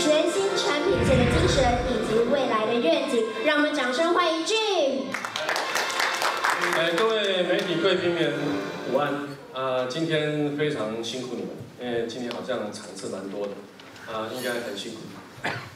全新产品线的精神以及未来的愿景，让我们掌声欢迎 Jim。哎，各位媒体贵宾们，午安！啊，今天非常辛苦你们，因为今天好像场次蛮多的，啊，应该很辛苦。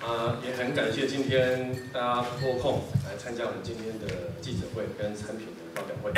啊，也很感谢今天大家拨空来参加我们今天的记者会跟产品的发表会。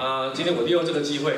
啊，今天我利用这个机会，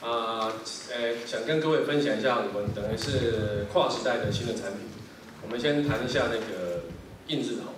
啊，呃，想跟各位分享一下我们等于是跨时代的新的产品。我们先谈一下那个印字头，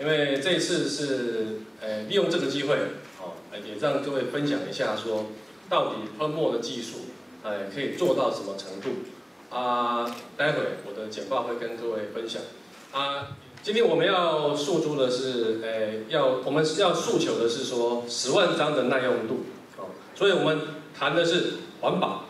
因为这次是呃利用这个机会，好，也让各位分享一下说，到底喷墨的技术，呃，可以做到什么程度。啊，待会我的简报会跟各位分享。啊，今天我们要诉诸的是，诶，要我们要诉求的是说十万张的耐用度，哦，所以我们谈的是环保，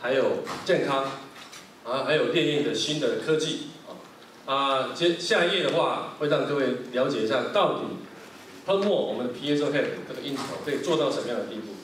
还有健康，啊，还有电影的新的科技，啊，啊，接下一页的话会让各位了解一下到底喷墨我们的 PSO head 这个印字头可以做到什么样的地步。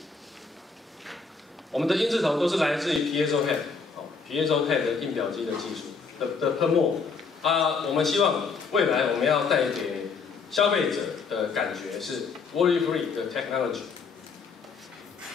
我们的印字头都是来自于 P S O Head，哦，P S O Head 的印表机的技术的的喷墨。啊，我们希望未来我们要带给消费者的感觉是 worry free 的 technology，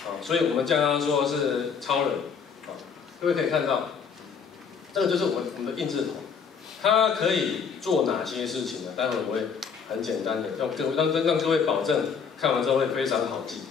啊，所以我们将它说是超人，啊，各位可以看到，这个就是我们我们的印字头，它可以做哪些事情呢？待会我会很简单的让各位让让各位保证看完之后会非常好记。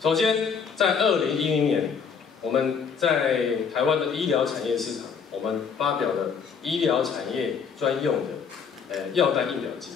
首先，在二零一零年。我们在台湾的医疗产业市场，我们发表了医疗产业专用的，呃，药袋印表机，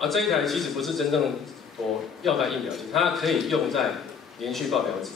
啊，这一台其实不是真正做药袋印表机，它可以用在连续报表纸，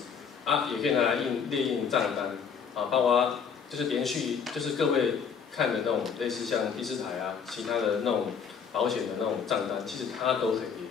啊，也可以拿来印列印账单，啊，包括就是连续，就是各位看的那种类似像第四台啊，其他的那种保险的那种账单，其实它都可以。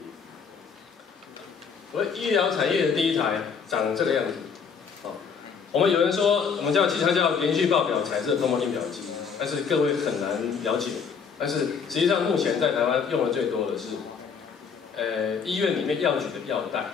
我医疗产业的第一台长这个样子。我们有人说，我们叫其实它叫连续报表彩色喷墨印表机，但是各位很难了解。但是实际上目前在台湾用的最多的是，呃，医院里面药局的药袋。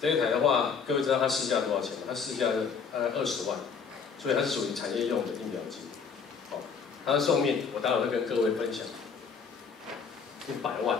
这一台的话，各位知道它市价多少钱吗？它市价是呃二十万，所以它是属于产业用的印表机。好，它的寿命我待会会跟各位分享，一百万，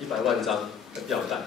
一百万张的药袋，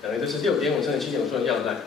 等于就是六点五寸、七点五寸的药袋。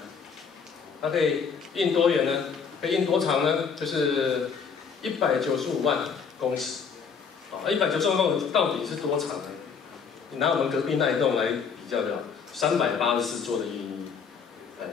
它可以印多远呢？可以印多长呢？就是一百九十五万公尺。好，一百九十五万公尺到底是多长呢？你拿我们隔壁那一栋来比较掉，三百八十四座的一零一，哎，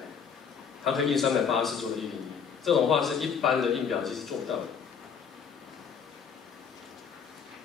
它可以印三百八十四座的一零一。这种话是一般的印表机是做不到的。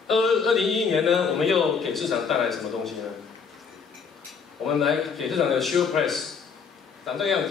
二二零一一年呢，我们又给市场带来什么东西呢？我们来给市场的 Show Press，长这个样子。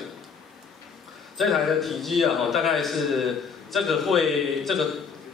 这台的体积啊，大概是这个会这个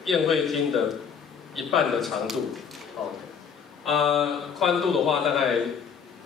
宴会厅的一半的长度，啊，宽度的话大概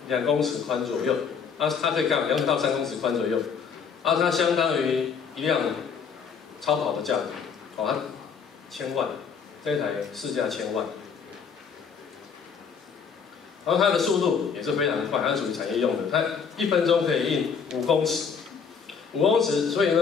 两公尺宽左右，啊，它可以干两到三公尺宽左右，啊，它相当于一辆超跑的价格，哦，千万，这一台市价千万，然后它的速度也是非常快，它属于产业用的，它一分钟可以印五公尺。五公尺，所以呢，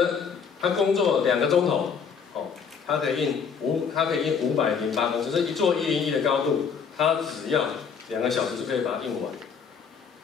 它工作两个钟头，哦，它可以印五，它可以印五百零八公尺，这一座一零一的高度，他只要两个小时就可以把它印完，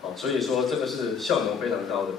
哦，所以说这个是效能非常高的。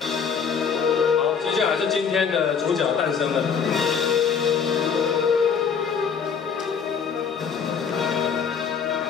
好，接下来是今天的主角诞生了，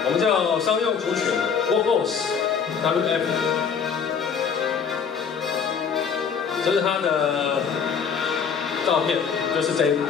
我们叫商用族群，Workforce，WF。这是它的照片，就是这一台，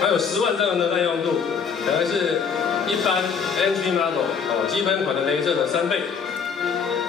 还有十万张的耐用度，等于是一般 entry model 哦基本款的镭射的三倍，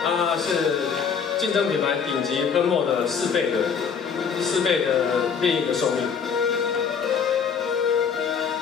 它是竞争品牌顶级喷墨的四倍的四倍的变异的寿命，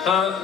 它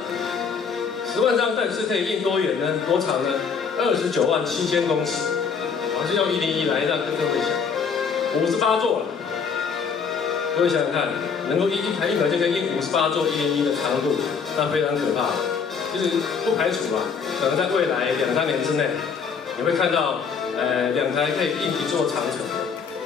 十万张但是可以印多远呢？多长呢？二十九万七千公尺。是用一零一来让各位想，五十八座了。各位想想看，能够一一台一秒就可以印五十八座一零一的长度，那非常可怕。就是不排除啊，可能在未来两三年之内，你会看到，呃，两台可以印一座长城，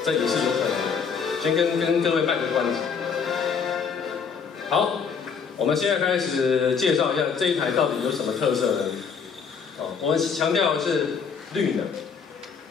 这也是有可能的。先跟跟各位拜个关子。好，我们现在开始介绍一下这一台到底有什么特色呢？哦，我们强调的是绿能，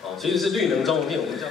哦，其实是绿能中电，我们叫，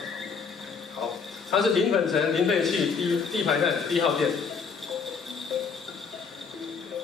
它是零粉尘、零废气、低低排碳、低耗电。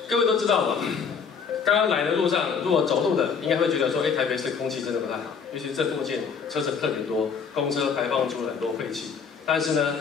各位都知道吧？刚刚来的路上，如果走路的，应该会觉得说，哎，台北市空气真的不太好，尤其这附近车子特别多，公车排放出很多废气。但是呢，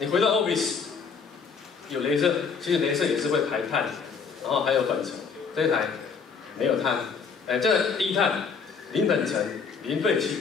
你回到 office，有镭射，其实镭射也是会排碳，然后还有粉尘。这一台没有碳，哎，这低碳、零粉尘、零废气。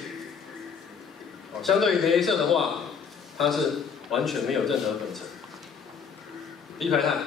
相对于镭射的话，它是完全没有任何粉尘，低排碳。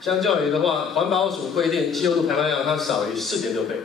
相较于的话，环保署规定汽油度排放量它少于四点六倍，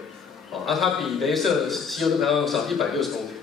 哦，那它比镭射汽油度排放量少一百六十公斤。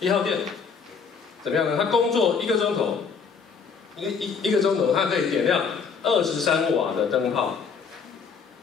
一号电怎么样呢？它工作一个钟头，一个一一个钟头，它可以点亮二十三瓦的灯泡，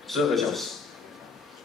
十二个小时，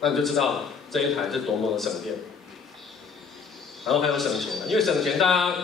那你就知道这一台是多么的省电。然后还有省钱的，因为省钱大家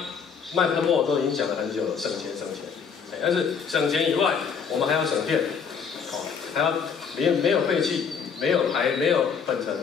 卖喷墨都已经讲了很久了，省钱省钱，但是省钱以外，我们还要省电。哦还要没没有废气，没有排，没有粉尘，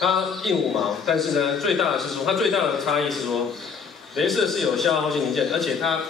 它硬五毛，但是呢，最大的是说，它最大的差异是说，镭射是有消耗性零件，而且它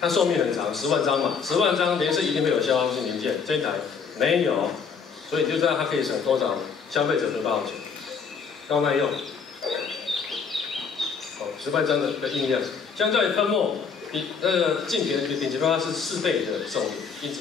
它寿命很长，十万张嘛，十万张镭射一定会有消耗性零件，这一台没有，所以就知道它可以省多少消费者的多少钱，高耐用，哦，十万张的的硬量，相较于喷墨，比那个近铁的顶级喷发是四倍的寿命，因此。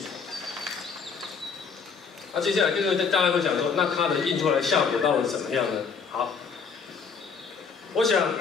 那接下来，各位大家会想说，那它的印出来效果到底怎么样呢？好，我想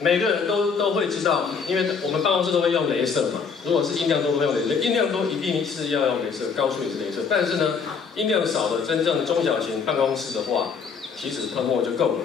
每个人都都会知道，因为我们办公室都会用镭射嘛。如果是音量多，会用镭射；音量多，一定是要用镭射，高速也是镭射。但是呢，音量少的真正中小型办公室的话，其实喷墨就够了。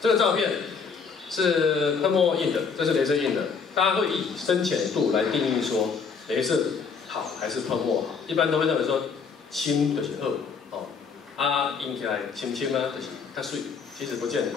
这个照片是喷墨印的，这是镭射印的。大家会以深浅度来定义说，镭射好还是喷墨好？一般都会认为说。轻就是好，哦，啊，印起来轻轻啊，就是较水，其实不见得。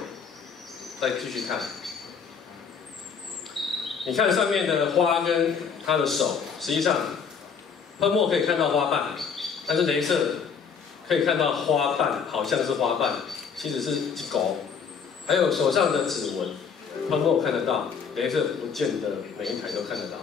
再继续看，你看上面的花跟他的手，实际上喷墨可以看到花瓣，但是镭射可以看到花瓣，好像是花瓣，其实是一勾。还有手上的指纹，喷墨看得到，镭射不见得每一台都看得到。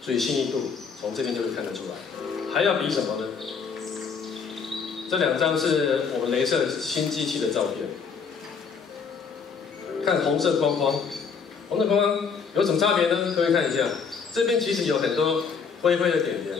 所以细腻度从这边就会看得出来。还要比什么呢？这两张是我们镭射新机器的照片。看红色框框，红色框框有什么差别呢？各位看一下，这边其实有很多灰灰的点点，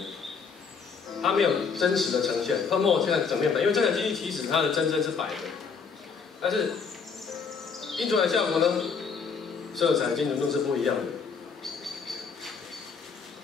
它没有真实的呈现。喷墨现在整面白，因为这台机器其实它的真身是白的，但是印出来效果呢，色彩精准度是不一样的。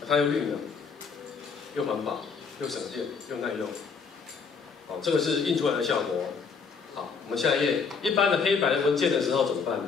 它又绿了，又环保。又省电又耐用，好，这个是印出来的效果。好，我们下一页，一般的黑白的文件的时候怎么办呢？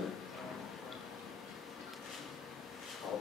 好，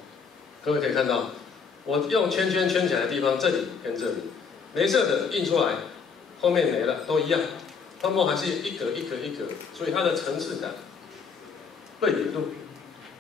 各位可以看到，我用圈圈圈起来的地方，这里跟这里，镭射的印出来，后面没了，都一样，泡沫还是一格一格一格，所以它的层次感、对比度，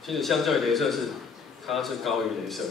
其实相较于镭射是，它是高于镭射的。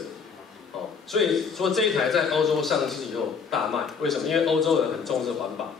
哦，所以说这一台在欧洲上市以后大卖，为什么？因为欧洲人很重视环保。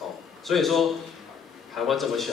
哦，所以说台湾这么小，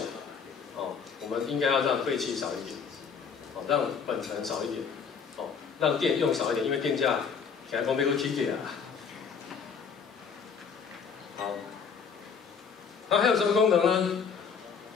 哦，我们应该要让废气少一点，哦，让粉尘少一点，哦，让电用少一点，因为电价台风没有提起啊。好，还有什么功能呢？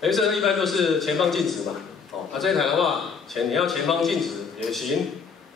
镭射一般都是前方静止嘛，哦，那这一台的话，前你要前方静止也行。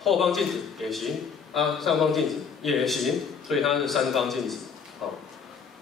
后方禁止也行啊，上方禁止也行，所以它是三方禁止，哦，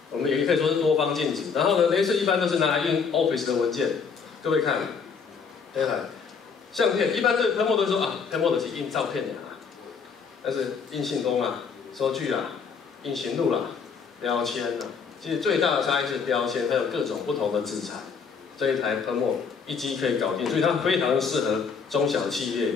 我们也可以说是多方禁止。然后呢，镭射一般都是拿来印 Office 的文件。各位看，这台相片，一般对喷墨都说啊，喷墨的是印照片的啊，但是印信封啊、收据啊、印行录啦、标签啦，其实最大的差异是标签，还有各种不同的制裁。这一台喷墨一机可以搞定，所以它非常适合中小企业，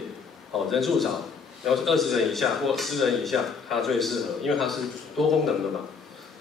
哦，人数少，然后二十人以下或十人以下，它最适合，因为它是多功能的嘛。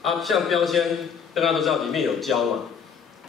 啊，像标签，大家都知道里面有胶嘛，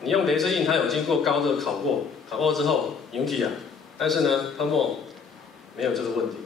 你用镭射印，它有经过高热烤过，烤过之后凝体啊，但是呢，喷墨没有这个问题。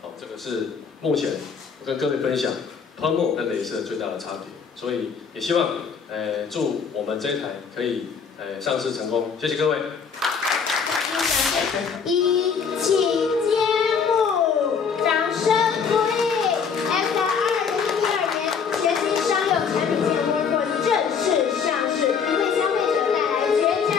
好、哦，这个是目前我跟各位分享喷墨跟镭射最大的差别。所以也希望呃祝我们这一台可以呃上市成功。谢谢各位。